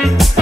Mm-hmm.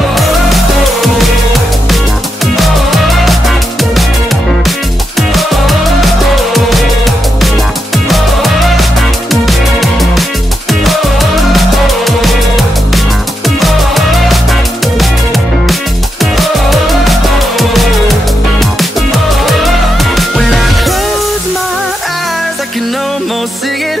Can almost see it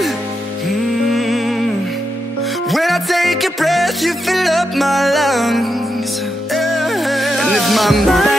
mm. When I take a breath, you fill up my lungs yeah. And if my mind